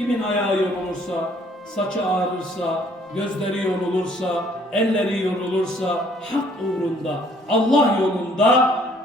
kimin ayağı yorulursa, saçı ağrırsa, gözleri yorulursa, elleri yorulursa, hak uğrunda, Allah yolunda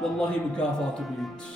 vallahi mükafatı büyüktür.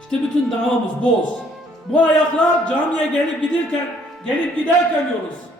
İşte bütün davamız bu. Bu ayaklar camiye gelip giderken, gelip giderken yorulsun.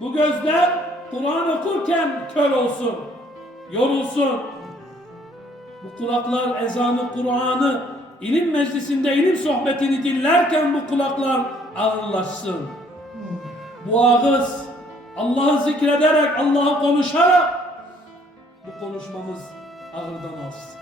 Bu gözler Kur'an okurken kör olsun, yorulsun. Bu kulaklar ezanı, Kur'an'ı, ilim meclisinde ilim sohbetini dinlerken bu kulaklar ağırlaşsın. Bu ağız Allah'ı zikrederek, Allah'ı konuşarak bu konuşmamız ağırdan alsın.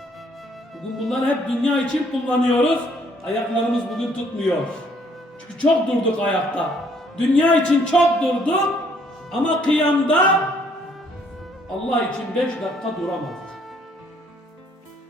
Bugün bunları hep dünya için kullanıyoruz. Ayaklarımız bugün tutmuyor. Çünkü çok durduk ayakta. Dünya için çok durduk ama kıyamda Allah için beş dakika duramadık.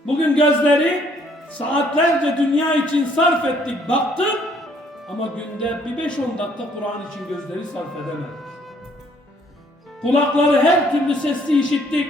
Bugün gözleri saatlerce dünya için sarf ettik, baktık ama günde bir 5-10 dakika Kur'an için gözleri sarf edemedik. Kulakları her türlü sesli işittik.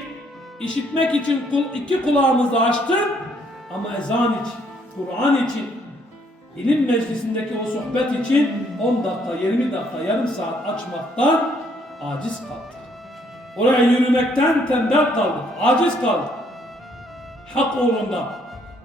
İşitmek için iki kulağımızı açtık ama ezan için, Kur'an için, ilim meclisindeki o sohbet için 10 dakika, 20 dakika, yarım saat açmaktan aciz kaldık. Oraya yürümekten tembel kaldık, aciz kaldık. Hak uğrunda,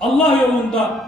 Allah yolunda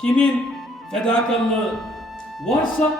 kimin fedakarlığı varsa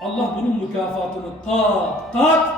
Allah bunun mükafatını kat kat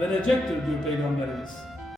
verecektir diyor Peygamberimiz.